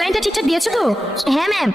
ওষুধটা ঠিকঠাক দিয়েছ তো? হ্যাঁ ম্যাম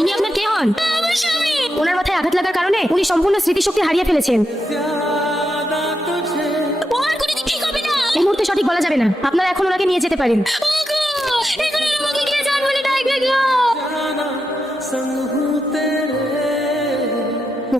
ইনি আপনার কে হন? ওনার মাথায় আঘাত লাগার কারণে উনি সম্পূর্ণ স্মৃতিশক্তি হারিয়ে ফেলেছেন। এই মুহূর্তে সঠিক বলা যাবে না। আপনারা এখন ওনাকে নিয়ে যেতে পারেন।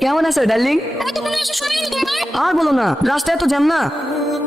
কেমন আছো ডার্লিং? আর বলো না রাস্তায় এত জ্যাম না।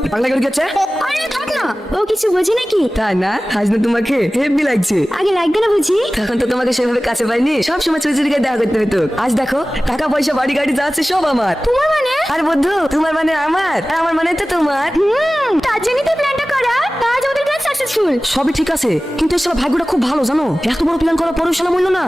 করে গেছে আরে থাক না ও কিছু বোঝে নাকি? তাই না? আজ না তোমাকে হেভি লাগছে। আগে লাগবে না বুঝি? তখন তো তোমাকে সেভাবে কাছে পাইনি। সব সময় চুরি চুরি করে দেখা করতে হতো। আজ দেখো টাকা পয়সা বাড়ি গাড়ি যা আছে সব আমার। তোমার মানে? আর বন্ধু তোমার মানে আমার। আর আমার মানে তো তোমার। হুম তার জন্যই তো প্ল্যানটা করা। আজ আমাদের প্ল্যান সাকসেসফুল সবই ঠিক আছে কিন্তু এসব ভাগ্যটা খুব ভালো জানো? এত বড় প্ল্যান করার পরেও শালা মূল্য না।